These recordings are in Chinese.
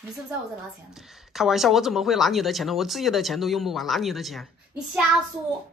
你是不是在我这拿钱了？开玩笑，我怎么会拿你的钱呢？我自己的钱都用不完，拿你的钱，你瞎说！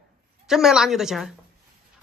真没拿你的钱。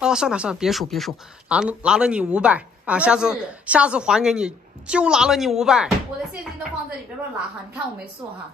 哦，算了算了，别数别数，拿拿了你五百啊，下次下次还给你，就拿了你五百，我的现金都放这里，别乱拿哈。你看我没数哈。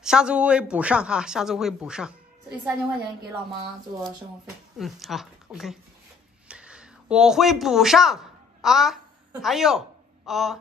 下次会补上哈，下次会补上。这里三千块钱给老妈做生活费。嗯，好，OK，我会补上啊。还有啊，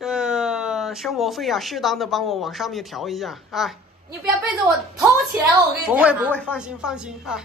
这生活费啊，适当的帮我往上面调一下啊。你不要背着我偷钱哦，我跟你讲。不会不会，。放心放心啊。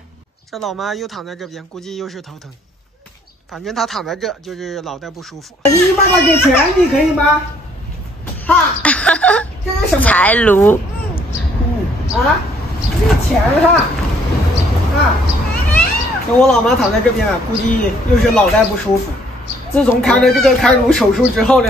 这老妈又躺在这边，估计又是头疼。反正她躺在这就是脑袋不舒服。你妈妈给钱，你可以吗？哈，这是什么？柴炉。啊，这个钱哈，啊，这我老妈躺在这边啊，估计又是脑袋不舒服。自从开了这个开颅手术之后呢，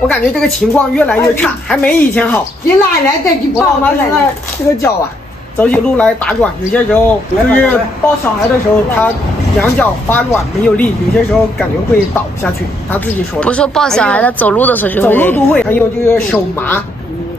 我感觉这个情况越来越差，还没以前好。你奶奶的？你我老妈现在这个脚啊，走起路来打软，有些时候就是抱小孩的时候，他两脚发软没有力，有些时候感觉会倒下去。他自己说的。不是说抱小孩，的走路的时候就走路。都会，还有就是手麻，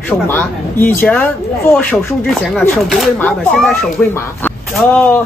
手麻。以前做手术之前啊，手不会麻的，现在手会麻。然后，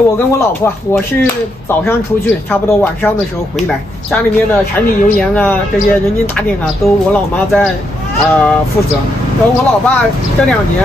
我跟我老婆，我是早上出去，差不多晚上的时候回来，家里面的柴米油盐啊，这些人间打点啊，都我老妈在呃负责。然后我老爸这两年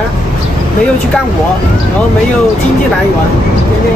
没有去干活，然后没有经济来源，天天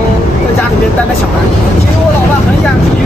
在家里面带着小孩。其实我老爸很想出去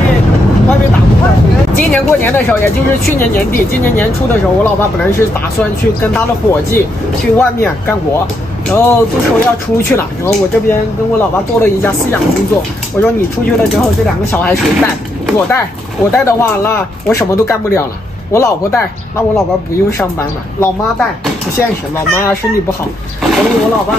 外面打工。今年过年的时候，也就是去年年底、今年年初的时候，我老爸本来是打算去跟他的伙计去外面干活，然后都说要出去了。然后我这边跟我老爸做了一下思想工作，我说你出去了之后，这两个小孩谁带？我带，我带的话，那我什么都干不了了。我老婆带，那我老爸不用上班了。老妈带不现实，老妈身体不好，所以我老爸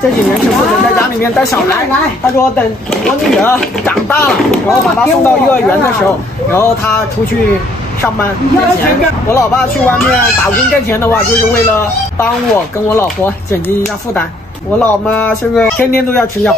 这几年是不能在家里面带小孩。他说等我女儿长大了，然后把她送到幼儿园的时候，然后他出去上班挣钱。我老爸去外面打工挣钱的话，就是为了帮我跟我老婆减轻一下负担。我老妈现在天天都要吃药。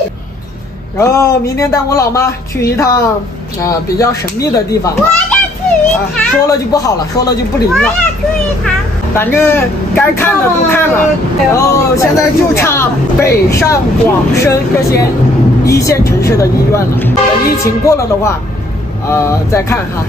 然后明天带我老妈去一趟啊、比较神秘的地方。我要去啊，说了就不好了，说了就不灵了。反正该看的都看了，然后现在就差北上广深这些一线城市的医院了。等疫情过了的话，呃，再看哈。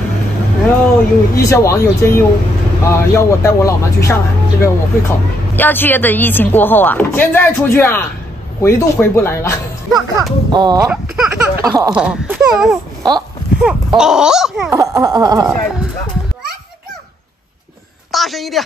然后有一些网友建议我，啊、要我带我老妈去上海，这个我会考虑。要去也等疫情过后啊。现在出去啊，回都回不来了。哦。哦。哦。哦。哦，大声一点。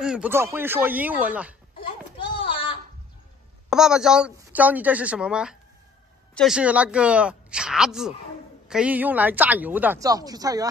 嗯，不错，会说英文了。Let's go 啊爸爸教教你这是什么吗？这是那个茶子，可以用来榨油的。走，去菜园。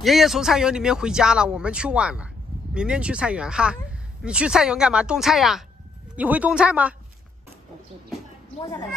爷爷从菜园里面回家了，我们去晚了，明天去菜园哈。你去菜园干嘛？种菜呀？你会种菜吗？摸下来。